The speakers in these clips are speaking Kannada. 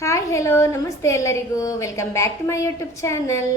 ಹಾಯ್ ಹೆಲೋ ನಮಸ್ತೆ ಎಲ್ಲರಿಗೂ. Welcome back to my YouTube channel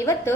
ಇವತ್ತು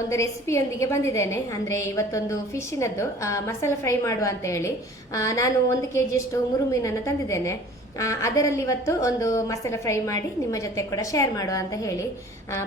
ಒಂದು ರೆಸಿಪಿಯೊಂದಿಗೆ ಬಂದಿದ್ದೇನೆ. ಅಂದರೆ ಇವತ್ತೊಂದು ಫಿಶಿನದ್ದು ಆ, ಮಸಾಲ ಫ್ರೈ ಮಾಡುವ ಅಂತ ಹೇಳಿ. ನಾನು ಒಂದು ಕೆ ಜಿಯಷ್ಟು ಮುರು ಮೀನನ್ನು ತಂದಿದ್ದೇನೆ ಅದರಲ್ಲಿ ಇವತ್ತು ಒಂದು ಮಸಾಲ ಫ್ರೈ ಮಾಡಿ ನಿಮ್ಮ ಜೊತೆ ಕೂಡ ಶೇರ್ ಮಾಡುವ ಅಂತ ಹೇಳಿ.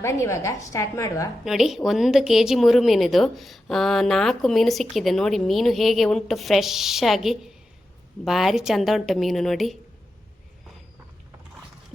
ಬನ್ನಿ ಇವಾಗ ಸ್ಟಾರ್ಟ್ ಮಾಡುವ. ನೋಡಿ ಒಂದು ಕೆ ಜಿ ಮುರು ಮೀನಿದು ನಾಲ್ಕು ಮೀನು ಸಿಕ್ಕಿದೆ ನೋಡಿ. ಮೀನು ಹೇಗೆ ಉಂಟು ಫ್ರೆಶ್ ಆಗಿ. ಭಾರಿ ಚಂದ ಉಂಟು ಮೀನು ನೋಡಿ.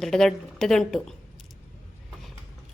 ದೊಡ್ಡ ದೊಡ್ಡದುಂಟು.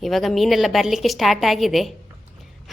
ಇವಾಗ ಮೀನೆಲ್ಲ ಬರಲಿಕ್ಕೆ ಸ್ಟಾರ್ಟ್ ಆಗಿದೆ.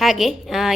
ಹಾಗೆ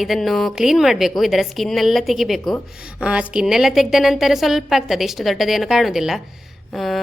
ಇದನ್ನು ಕ್ಲೀನ್ ಮಾಡಬೇಕು, ಇದರ ಸ್ಕಿನ್ನೆಲ್ಲ ತೆಗಿಬೇಕು. ಸ್ಕಿನ್ನೆಲ್ಲ ತೆಗೆದ ನಂತರ ಸ್ವಲ್ಪ ಆಗ್ತದೆ, ಇಷ್ಟು ದೊಡ್ಡದೇನು ಕಾಣೋದಿಲ್ಲ ನಾನು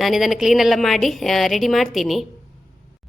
ನಾನಿದನ್ನು ಕ್ಲೀನೆಲ್ಲ ಮಾಡಿ ರೆಡಿ ಮಾಡ್ತೀನಿ.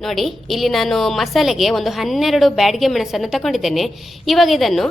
ನೋಡಿ, ಇಲ್ಲಿ ನಾನು ಮಸಾಲೆಗೆ ಒಂದು ಹನ್ನೆರಡು ಬ್ಯಾಡಿಗೆ ಮೆಣಸನ್ನು ತಗೊಂಡಿದ್ದೇನೆ. ಇವಾಗ ಇದನ್ನು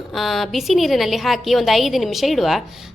ಬಿಸಿ ನೀರಿನಲ್ಲಿ ಹಾಕಿ ಒಂದು ಐದು ನಿಮಿಷ ಇಡುವ.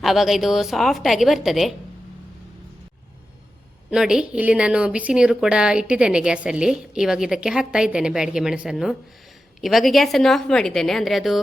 ಆವಾಗ ಇದು ಸಾಫ್ಟಾಗಿ ಬರ್ತದೆ. ನೋಡಿ, ಇಲ್ಲಿ ನಾನು ಬಿಸಿ ನೀರು ಕೂಡ ಇಟ್ಟಿದ್ದೇನೆ ಗ್ಯಾಸಲ್ಲಿ. ಇವಾಗ ಇದಕ್ಕೆ ಹಾಕ್ತಾ ಇದ್ದೇನೆ ಬ್ಯಾಡಿಗೆ ಮೆಣಸನ್ನು. ಇವಾಗ ಗ್ಯಾಸನ್ನು ಆಫ್ ಮಾಡಿದ್ದೇನೆ, ಅಂದರೆ ಅದು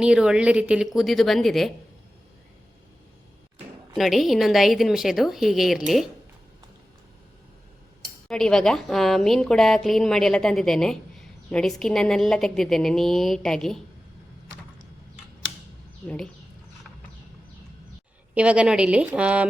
ನೀರು ಒಳ್ಳೆ ರೀತಿಯಲ್ಲಿ ಕುದಿದು ಬಂದಿದೆ. ನೋಡಿ, ಇನ್ನೊಂದು ಐದು ನಿಮಿಷ ಇದು ಹೀಗೆ ಇರಲಿ. ನೋಡಿ, ಇವಾಗ ಮೀನು ಕೂಡ ಕ್ಲೀನ್ ಮಾಡಿ ಎಲ್ಲ ತಂದಿದ್ದೇನೆ. ನೋಡಿ ಸ್ಕಿನ್ನನ್ನೆಲ್ಲ ತೆಗೆದಿದ್ದೇನೆ ನೀಟಾಗಿ. ನೋಡಿ. ಇವಾಗ ನೋಡಿ ಇಲ್ಲಿ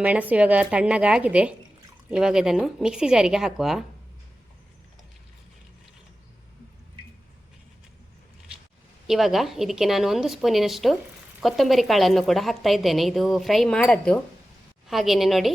ಮೆಣಸು ಇವಾಗ ತಣ್ಣಗಾಗಿದೆ. ಇವಾಗ ಇದನ್ನು ಮಿಕ್ಸಿ ಜಾರಿಗೆ ಹಾಕುವ. ಇವಾಗ ಇದಕ್ಕೆ ನಾನು ಒಂದು ಸ್ಪೂನಿನಷ್ಟು ಕೊತ್ತಂಬರಿ ಕಾಳನ್ನು ಕೂಡ ಹಾಕ್ತಾ ಇದ್ದೇನೆ. ಇದು ಫ್ರೈ ಮಾಡದ್ದು. ಹಾಗೆಯೇ ನೋಡಿ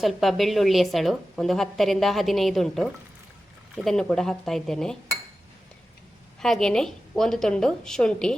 ಸ್ವಲ್ಪ ಬೆಳ್ಳುಳ್ಳಿ ಎಸಳು ಒಂದು ಹತ್ತರಿಂದ ಹದಿನೈದು ಉಂಟು. ಇದನ್ನು ಕೂಡ ಹಾಕ್ತಾ ಇದ್ದೇನೆ. ಹಾಗೆಯೇ ಒಂದು ತುಂಡು ಶುಂಠಿ.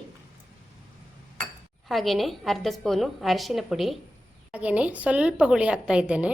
ಹಾಗೆಯೇ ಅರ್ಧ ಸ್ಪೂನು ಅರಿಶಿನ ಪುಡಿ. ಹಾಗೆಯೇ ಸ್ವಲ್ಪ ಹುಳಿ ಹಾಕ್ತಾ ಇದ್ದೇನೆ.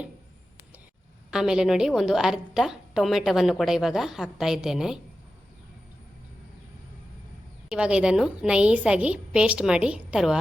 ಆಮೇಲೆ ನೋಡಿ ಒಂದು ಅರ್ಧ ಟೊಮೆಟೊವನ್ನು ಕೂಡ ಇವಾಗ ಹಾಕ್ತಾ ಇದ್ದೇನೆ. ಇವಾಗ ಇದನ್ನು ನೈಸಾಗಿ ಪೇಸ್ಟ್ ಮಾಡಿ ತರುವ.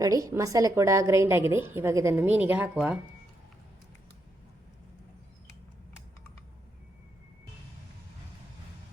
ನೋಡಿ, ಮಸಾಲೆ ಕೂಡ ಗ್ರೈಂಡ್ ಆಗಿದೆ. ಇವಾಗ ಇದನ್ನು ಮೀನಿಗೆ ಹಾಕುವ.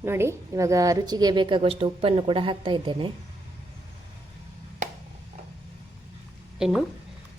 ನೋಡಿ, ಇವಾಗ ರುಚಿಗೆ ಬೇಕಾಗುವಷ್ಟು ಉಪ್ಪನ್ನು ಕೂಡ ಹಾಕ್ತಾ ಇದ್ದೇನೆ. ಇನ್ನು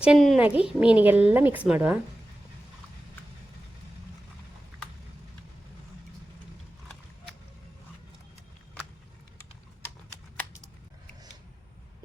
ಚೆನ್ನಾಗಿ ಮೀನಿಗೆಲ್ಲ ಮಿಕ್ಸ್ ಮಾಡುವ.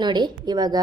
ನೋಡಿ, ಇವಾಗ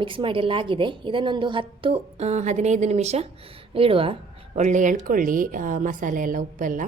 ಮಿಕ್ಸ್ ಮಾಡಿ ಎಲ್ಲ ಆಗಿದೆ ಇದನ್ನೊಂದು ಹತ್ತು ಹದಿನೈದು ನಿಮಿಷ ಇಡುವ. ಒಳ್ಳೆ ಎಳ್ಕೊಳ್ಳಿ ಮಸಾಲೆ ಎಲ್ಲ, ಉಪ್ಪೆಲ್ಲ.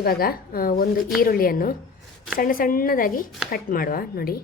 ಇವಾಗ ಒಂದು ಈರುಳ್ಳಿಯನ್ನು ಸಣ್ಣ ಸಣ್ಣದಾಗಿ ಕಟ್ ಮಾಡುವ. ನೋಡಿ.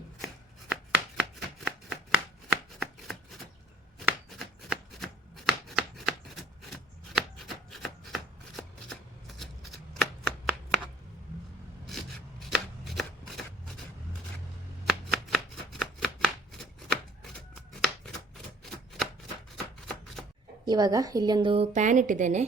ಇವಾಗ ಇಲ್ಲೊಂದು ಪ್ಯಾನ್ ಇಟ್ಟಿದ್ದೇನೆ.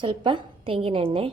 ಸ್ವಲ್ಪ ತೆಂಗಿನ ಎಣ್ಣೆ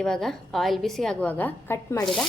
ಇವಾಗ ಆಯಿಲ್ ಬಿಸಿ ಆಗುವಾಗ ಕಟ್ ಮಾಡಿದ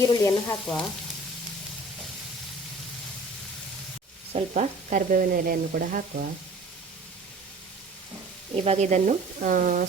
ಈರುಳ್ಳಿಯನ್ನು ಹಾಕುವ. ಸ್ವಲ್ಪ ಕರಿಬೇವಿನ ಎಲೆಯನ್ನು ಕೂಡ ಹಾಕುವ. ಇವಾಗ ಇದನ್ನು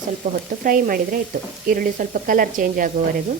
ಸ್ವಲ್ಪ ಹೊತ್ತು ಫ್ರೈ ಮಾಡಿದರೆ ಇತ್ತು ಈರುಳ್ಳಿ ಸ್ವಲ್ಪ ಕಲರ್ ಚೇಂಜ್ ಆಗುವವರೆಗೂ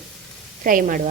ಫ್ರೈ ಮಾಡುವ.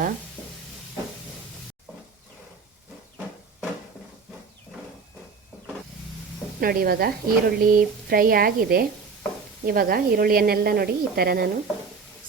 ನೋಡಿ ಇವಾಗ ಈರುಳ್ಳಿ ಫ್ರೈ ಆಗಿದೆ. ಇವಾಗ ಈರುಳ್ಳಿಯನ್ನೆಲ್ಲ ನೋಡಿ ಈ ಥರ ನಾನು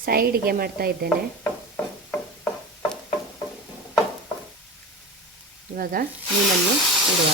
ಸೈಡ್ಗೆ ಮಾಡ್ತಾ ಇದ್ದೇನೆ. ಇವಾಗ ಮೀನನ್ನು ಇಡುವ.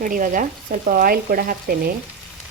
ನೋಡಿ ಇವಾಗ ಸ್ವಲ್ಪ ಆಯಿಲ್ ಕೂಡ ಹಾಕ್ತೇನೆ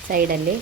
ಸೈಡಲ್ಲಿ.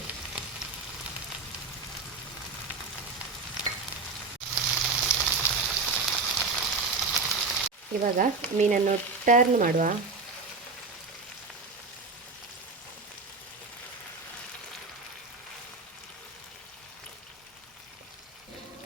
ಇವಾಗ ಮೀನನ್ನು ಟರ್ನ್ ಮಾಡುವ.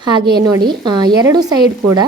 ಹಾಗೆ ನೋಡಿ ಎರಡು ಸೈಡ್ ಕೂಡ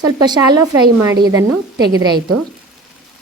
ಸ್ವಲ್ಪ ಶಾಲೋ ಫ್ರೈ ಮಾಡಿ ಇದನ್ನು ತೆಗೆದ್ರೆ ಆಯಿತು.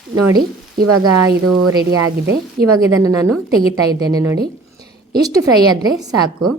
ನೋಡಿ, ಇವಾಗ ಇದು ರೆಡಿ ಆಗಿದೆ. ಇವಾಗ ಇದನ್ನು ನಾನು ತೆಗಿತಾ ಇದ್ದೇನೆ ನೋಡಿ. ಇಷ್ಟು ಫ್ರೈ ಆದರೆ ಸಾಕು.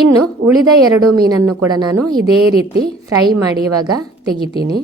ಇನ್ನು ಉಳಿದ ಎರಡು ಮೀನನ್ನು ಕೂಡ ನಾನು ಇದೇ ರೀತಿ ಫ್ರೈ ಮಾಡಿ ಇವಾಗ ತೆಗಿತೀನಿ.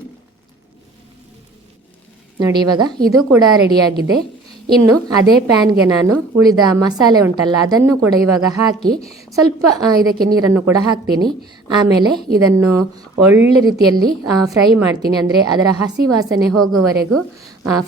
ನೋಡಿ ಇವಾಗ ಇದು ಕೂಡ ರೆಡಿಯಾಗಿದೆ. ಇನ್ನು ಅದೇ ಪ್ಯಾನ್ಗೆ ನಾನು ಉಳಿದ ಮಸಾಲೆ ಉಂಟಲ್ಲ, ಅದನ್ನು ಕೂಡ ಇವಾಗ ಹಾಕಿ ಸ್ವಲ್ಪ ಇದಕ್ಕೆ ನೀರನ್ನು ಕೂಡ ಹಾಕ್ತೀನಿ. ಆಮೇಲೆ ಇದನ್ನು ಒಳ್ಳೆ ರೀತಿಯಲ್ಲಿ ಫ್ರೈ ಮಾಡ್ತೀನಿ. ಅಂದರೆ ಅದರ ಹಸಿ ವಾಸನೆ ಹೋಗುವವರೆಗೂ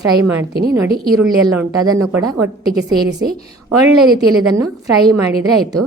ಫ್ರೈ ಮಾಡ್ತೀನಿ. ನೋಡಿ, ಈರುಳ್ಳಿ ಎಲ್ಲ ಉಂಟು, ಅದನ್ನು ಕೂಡ ಒಟ್ಟಿಗೆ ಸೇರಿಸಿ ಒಳ್ಳೆ ರೀತಿಯಲ್ಲಿ ಇದನ್ನು ಫ್ರೈ ಮಾಡಿದರೆ ಆಯಿತು.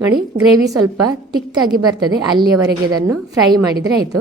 ನೋಡಿ, ಗ್ರೇವಿ ಸ್ವಲ್ಪ ತಿಕ್ಕಾಗಿ ಬರ್ತದೆ. ಅಲ್ಲಿಯವರೆಗೆ ಇದನ್ನು ಫ್ರೈ ಮಾಡಿದರೆ ಆಯಿತು.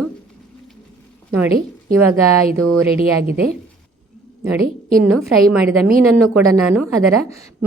ನೋಡಿ, ಇವಾಗ ಇದು ರೆಡಿಯಾಗಿದೆ ನೋಡಿ, ಇನ್ನು ಫ್ರೈ ಮಾಡಿದ ಮೀನನ್ನು ಕೂಡ ನಾನು ಅದರ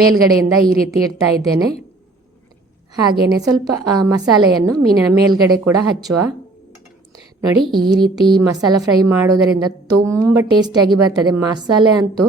ಮೇಲ್ಗಡೆಯಿಂದ ಈ ರೀತಿ ಇಡ್ತಾ ಇದ್ದೇನೆ. ಹಾಗೆಯೇ ಸ್ವಲ್ಪ ಮಸಾಲೆಯನ್ನು ಮೀನಿನ ಮೇಲ್ಗಡೆ ಕೂಡ ಹಚ್ಚುವ. ನೋಡಿ, ಈ ರೀತಿ ಮಸಾಲ ಫ್ರೈ ಮಾಡೋದರಿಂದ ತುಂಬ ಟೇಸ್ಟಿಯಾಗಿ ಬರ್ತದೆ. ಮಸಾಲೆ ಅಂತೂ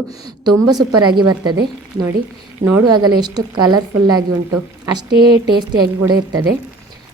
ತುಂಬ ಸೂಪರಾಗಿ ಬರ್ತದೆ. ನೋಡಿ ನೋಡುವಾಗಲೇ ಎಷ್ಟು ಕಲರ್ಫುಲ್ಲಾಗಿ ಉಂಟು. ಅಷ್ಟೇ ಟೇಸ್ಟಿಯಾಗಿ ಕೂಡ ಇರ್ತದೆ.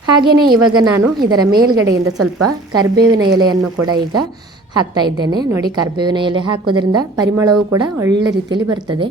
ಹಾಗೆಯೇ ಇವಾಗ ನಾನು ಇದರ ಮೇಲ್ಗಡೆಯಿಂದ ಸ್ವಲ್ಪ ಕರಿಬೇವಿನ ಎಲೆಯನ್ನು ಕೂಡ ಈಗ ಹಾಕ್ತಾ ಇದ್ದೇನೆ. ನೋಡಿ, ಕರಿಬೇವಿನ ಎಲೆ ಹಾಕೋದ್ರಿಂದ ಪರಿಮಳವು ಕೂಡ ಒಳ್ಳೆ ರೀತಿಯಲ್ಲಿ ಬರ್ತದೆ.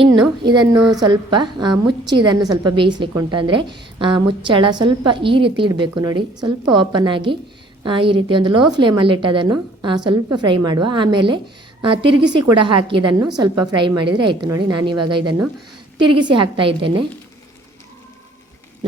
ಇನ್ನು ಇದನ್ನು ಸ್ವಲ್ಪ ಮುಚ್ಚಿ ಇದನ್ನು ಸ್ವಲ್ಪ ಬೇಯಿಸ್ಲಿಕ್ಕೆ ಉಂಟು. ಅಂದರೆ ಮುಚ್ಚಳ ಸ್ವಲ್ಪ ಈ ರೀತಿ ಇಡಬೇಕು ನೋಡಿ. ಸ್ವಲ್ಪ ಓಪನ್ ಆಗಿ ಈ ರೀತಿ ಒಂದು ಲೋ ಫ್ಲೇಮಲ್ಲಿಟ್ಟು ಅದನ್ನು ಸ್ವಲ್ಪ ಫ್ರೈ ಮಾಡುವ. ಆಮೇಲೆ ತಿರುಗಿಸಿ ಕೂಡ ಹಾಕಿ ಇದನ್ನು ಸ್ವಲ್ಪ ಫ್ರೈ ಮಾಡಿದರೆ ಆಯಿತು ನೋಡಿ. ನಾನಿವಾಗ ಇದನ್ನು ತಿರುಗಿಸಿ ಹಾಕ್ತಾ ಇದ್ದೇನೆ.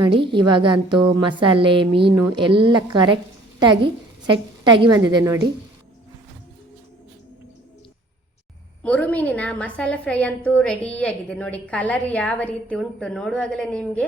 ನೋಡಿ, ಇವಾಗ ಅಂತೂ ಮಸಾಲೆ, ಮೀನು ಎಲ್ಲ ಕರೆಕ್ಟಾಗಿ ಸೆಟ್ಟಾಗಿ ಬಂದಿದೆ ನೋಡಿ. ಮುರುಮೀನಿನ ಮಸಾಲ ಫ್ರೈ ಅಂತೂ ಆಗಿದೆ ನೋಡಿ ಕಲರ್ ಯಾವ ರೀತಿ ಉಂಟು ನೋಡುವಾಗಲೇ ನಿಮಗೆ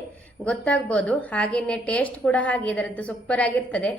ಗೊತ್ತಾಗ್ಬೋದು. ಹಾಗೆಯೇ ಟೇಸ್ಟ್ ಕೂಡ ಹಾಗೆ, ಇದರದ್ದು ಸೂಪರ್ ಆಗಿರ್ತದೆ.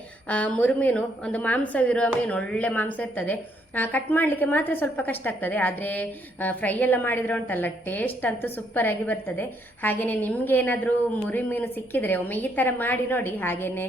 ಮುರುಮೀನು, ಒಂದು ಮಾಂಸವಿರುವ ಮೀನು, ಒಳ್ಳೆ ಮಾಂಸ ಇರ್ತದೆ. ಕಟ್ ಮಾಡಲಿಕ್ಕೆ ಮಾತ್ರ ಸ್ವಲ್ಪ ಕಷ್ಟ ಆಗ್ತದೆ. ಆದರೆ ಫ್ರೈ ಎಲ್ಲ ಮಾಡಿದ್ರೆ ಉಂಟಲ್ಲ ಟೇಸ್ಟ್ ಅಂತೂ ಸೂಪರ್ ಆಗಿ ಬರ್ತದೆ. ಹಾಗೆಯೇ ನಿಮ್ಗೆ ಏನಾದರೂ ಮುರಿ ಮೀನು ಸಿಕ್ಕಿದರೆ ಒಮ್ಮೆ ಈ ಥರ ಮಾಡಿ ನೋಡಿ. ಹಾಗೆಯೇ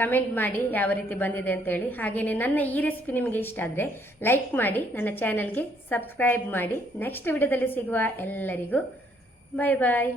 ಕಮೆಂಟ್ ಮಾಡಿ ಯಾವ ರೀತಿ ಬಂದಿದೆ ಅಂತೇಳಿ ಹಾಗೆಯೇ ನನ್ನ ಈ ರೆಸಿಪಿ ನಿಮಗೆ ಇಷ್ಟ ಆದರೆ ಲೈಕ್ ಮಾಡಿ, ನನ್ನ ಚಾನಲ್ಗೆ ಸಬ್ಸ್ಕ್ರೈಬ್ ಮಾಡಿ ನೆಕ್ಸ್ಟ್ ವಿಡಿಯೋದಲ್ಲಿ ಸಿಗುವ ಎಲ್ಲರಿಗೂ ಬಾಯ್ ಬಾಯ್